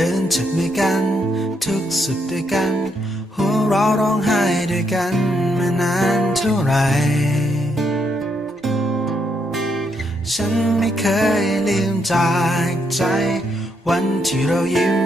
เดินจับมือกัน ทุกสุขด้วยกัน หัวเราะร้องไห้ด้วยกันมานานเท่าไหร่ฉันไม่เคยลืมจากใจ วันที่เรายิ้ม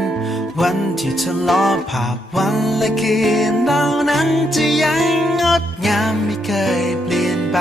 วันที่ทะเลาะภาพวันและคืนเรานั้นจะยังงดงามไม่เคยเปลี่ยนไป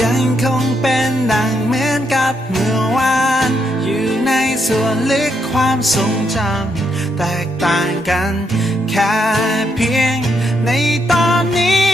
ยังคงเป็นดังเหมือนกับเมื่อวาน อยู่ในส่วน ความทรงจำแตกต่างกัน แค่เพียงในตอนนี้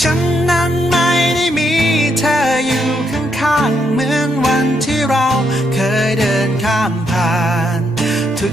ฉันนั้นไม่ได้มีเธออยู่ข้างๆเหมือนวันที่เราเคยเดินข้ามผ่าน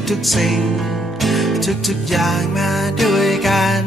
ทุกๆสิ่ง ทุกๆอย่างมาด้วยกัน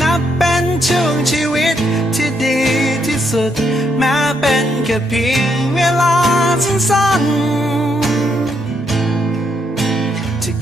นับเป็นช่วงชีวิตที่ดีที่สุด แม้เป็นแค่เพียงเวลาสั้น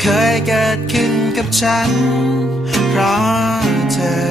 เคยเกิดขึ้นกับฉัน เพราะเธอ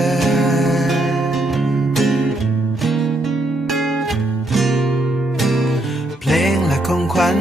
เพลงและของขวัญ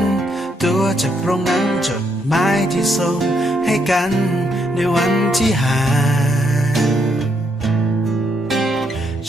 ตัวจากโรงหนังจดหมายที่ส่งให้กันในวันที่ห่าง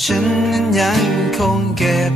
ฉันนั้นยังคงเก็บ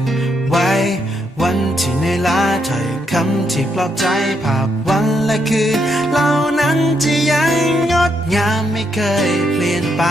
ไว้ วันที่ในลาถ้อยคำที่ปลอบใจภาพวันและคืนเหล่านั้นจะยังงดงามไม่เคยเปลี่ยนไป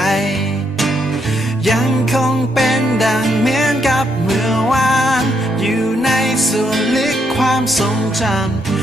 ยังคงเป็นดังเหมือนกับเมื่อวาน อยู่ในส่วนลึกความทรงจำ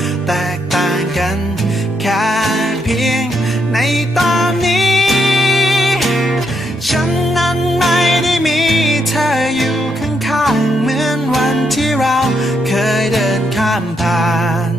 ามผ่าน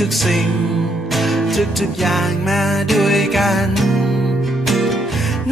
ทุกๆสิ่ง ทุกๆอย่างมาด้วยกัน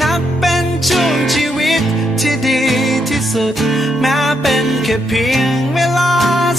นับเป็นช่วงชีวิตที่ดีที่สุด แม้เป็นแค่เพียงเวลา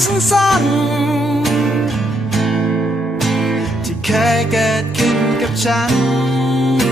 สั้นๆ ที่เคยเกิดขึ้นกับฉัน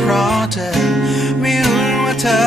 เพราะเธอ ไม่รู้ว่าเธอ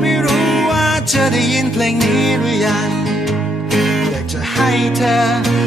ไม่รู้ว่าเธอได้ยินเพลงนี้หรือยังอยากจะให้เธอ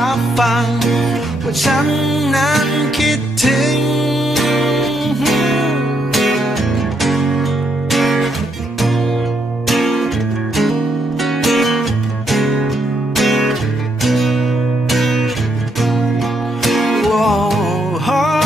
รับฟัง ว่าฉันนั้นคิดถึงโอ้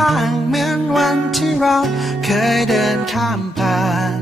ข้างเหมือนวันที่เราเคยเดินข้ามผ่าน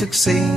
ทุกๆสิ่ง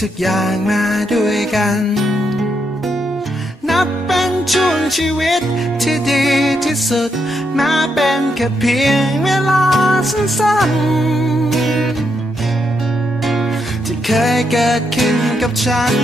ทุกๆอย่างมาด้วยกัน นับเป็นช่วงชีวิตที่ดีที่สุดม้เป็นแค่เพียงเวลาสั้นๆ ที่เคยเกิดขึ้นกับฉัน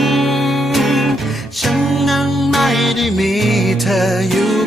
ฉันนั้นไม่ได้มีเธออยู่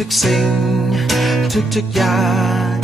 ทุกๆสิ่ง ทุกๆอย่าง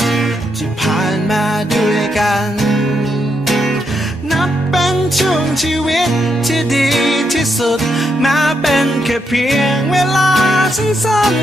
ที่ผ่านมาด้วยกัน นับเป็นช่วงชีวิตที่ดีที่สุดแม้เป็นแค่เพียงเวลาสั้น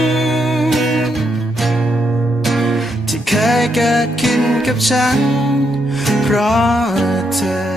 ๆที่เคยเกิดขึ้นกับฉัน เพราะเธอ